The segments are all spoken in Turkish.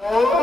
Oh!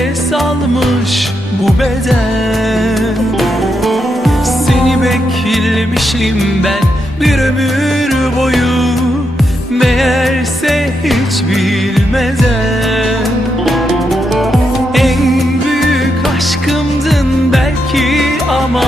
Nefes almış bu beden. Seni beklemişim ben bir ömür boyu Meğerse hiç bilmeden. En büyük aşkımdın belki ama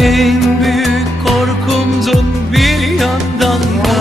En büyük korkumdun bir yandan da.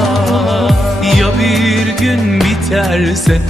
Ya bir gün biterse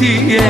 diye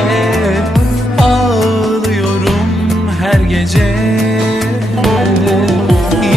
Ağlıyorum her gece.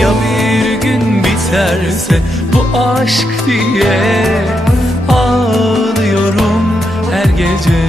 Ya bir gün biterse bu aşk diye Ağlıyorum her gece.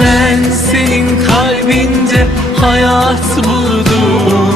Ben senin kalbinde hayat buldum.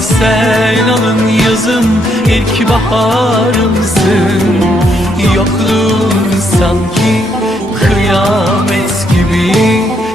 Sen alın yazım ilk baharımsın Yokluğun sanki kıyamet gibi.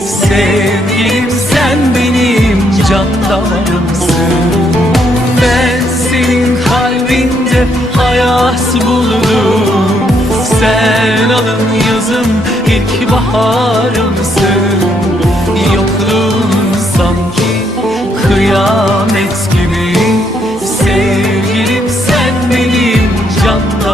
Sevgilim sen benim can damarımsın Ben senin kalbinde hayat buldum Sen alın yazım ilk baharımsın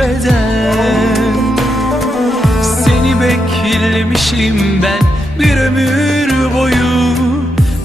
beden. Seni beklemişim ben bir ömür boyu.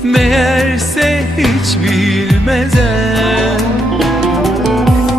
Meğerse hiç bilmeden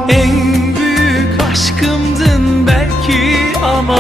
En büyük aşkımdın belki ama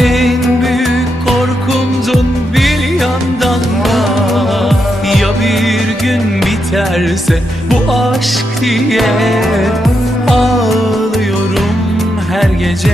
En büyük korkumdun bir yandan da. Ya bir gün biterse bu aşk diye gece.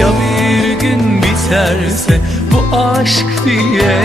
Ya bir gün biterse bu aşk diye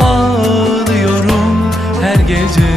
Ağlıyorum her gece.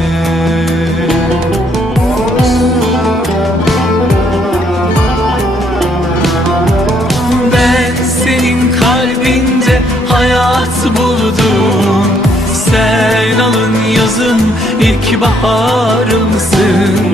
Ben senin kalbinde hayat buldum. Sen alın yazım ilk baharımsın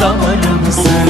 damarımsın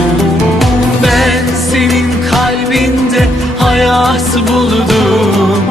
Ben senin kalbinde hayat buldum.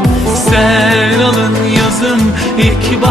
Sen alın yazım ilk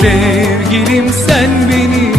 Sevgilim sen benim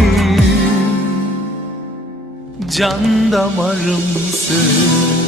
can damarımsın